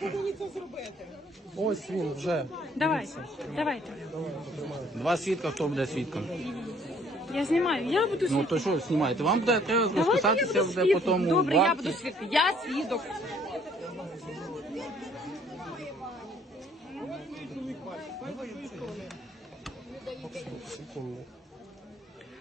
повинні це зробити. Ось він вже. Давайте, давайте. Два свідка, хто буде свідком? Я знімаю. Я буду Ну свідком. то що знімаєте? Вам буде треба Давайте я розписатися буду по свідком. тому. Добре, я буду свідком. Я свідок.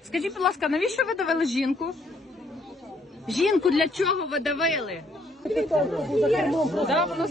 Скажіть, будь ласка, навіщо ви давили жінку? Жінку для чого ви давили? Да, воно.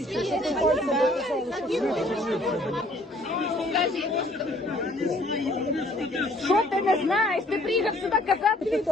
Що ти не знаєш? Ти приїхав сюди казати.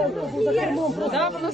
Да, воно.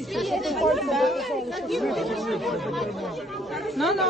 Ну, ну,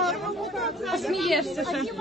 посмієшся ще.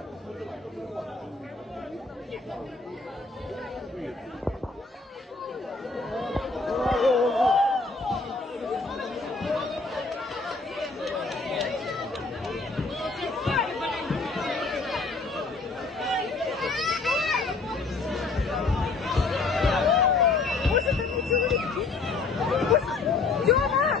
Тёма!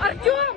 Артем!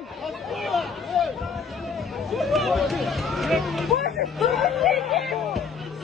Боже, помогите!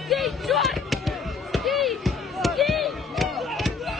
Стій, чорт! Стій! Стій!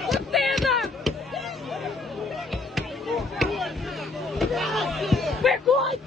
Скотина! Виходь!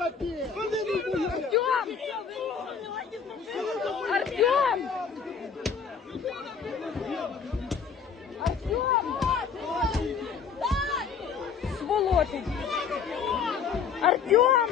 Артем! Артем! Артем! Сволотий! Артем!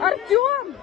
Артем!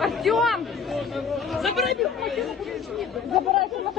Артем! Забирай бігом! Забирайся на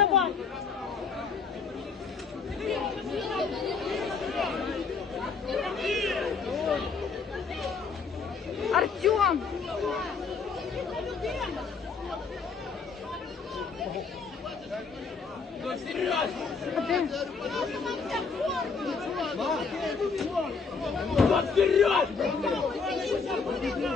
А?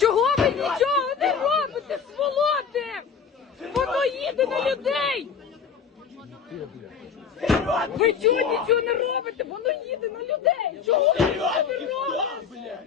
Чого ви нічого не робите, сволоти? Воно їде на людей! Ви чого нічого не робите? Воно їде на людей! Чого ви нічого не робите?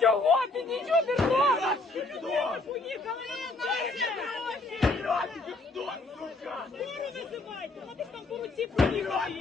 Чого ти нічого не робиш? Поїхали Скоро визивайте, вони ж там по руці проїхали.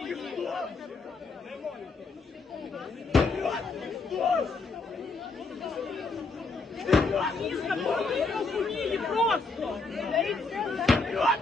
Міска поїхав по ній просто. Ти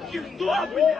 що думаєш,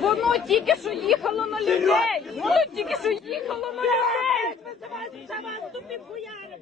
Воно тільки що їхало на людей! Воно тільки що їхало на людей! Скотина!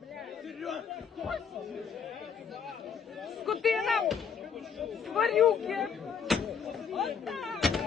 Тварюки!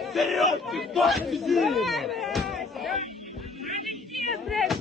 Вперед! Ти, блядь,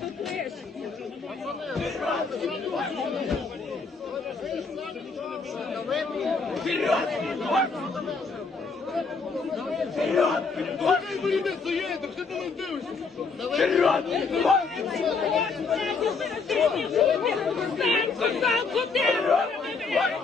тут лиш!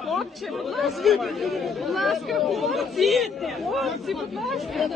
Хлопці, будь ласка, будь ласка, хлопці, хлопці, будь ласка.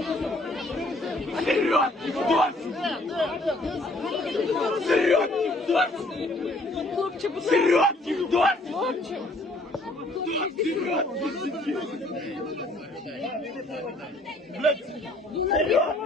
Хлопці, будь ласка. Хлопці.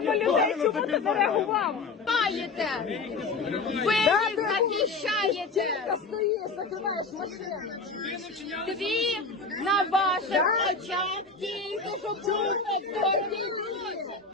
На людей чому ти не реагував? Маєте! Ви їх захищаєте! стоїш, закриваєш машину. Дві на ваших очах тільки що були дорогі.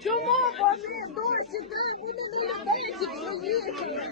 Чому вони досі там? Вони на людей приїхали.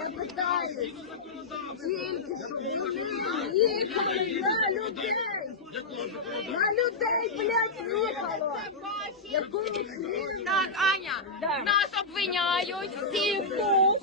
Я питаю. Тільки що вони їхали на людей. На людей, блядь, їхало. Якому хріну? Так, Аня, нас обвиняють всіх тут.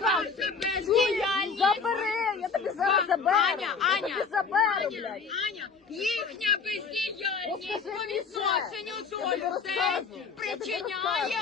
Ваша бездіяльність. Забери, я тобі зараз заберу. Аня, Я Аня, тобі заберу, блядь. Аня, їхня бездіяльність по відношенню до людей причиняє.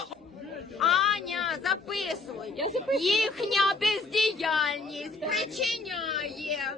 Аня, записуй. Їхня бездіяльність причиняє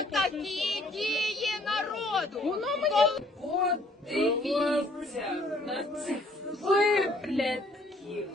отакі дії народу. Воно мені Коли- Дивіться на цих виплятків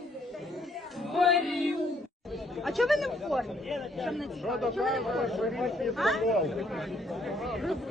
Тварю. А чого ви не в формі? Що мене цікавить? Чого ви не в формі? А?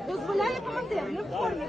Дозволяє командир, не в формі.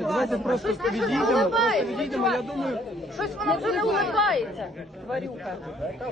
Давайте просто відійдемо, відійдемо. Я думаю, Щось воно вже не улыбається, тварюка.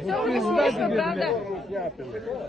Цього не смішно, правда?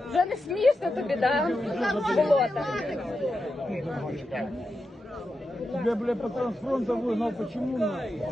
Вже не смішно тобі, да? Болота. Тебе, бля, пацан с фронта выгнал, почему?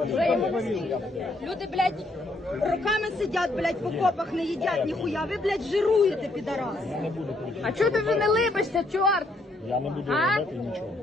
Вже йому не. Люди, блядь, роками сидять, блядь, в окопах, не їдять ніхуя. Ви, блядь, жируєте, підараси. А чого ти вже не либишся, чорт? Я не буду А? робити нічого.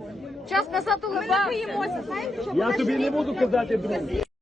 Час назад Ми не улибався. боїмося, знаєте, що Я тобі не буду казати, друг.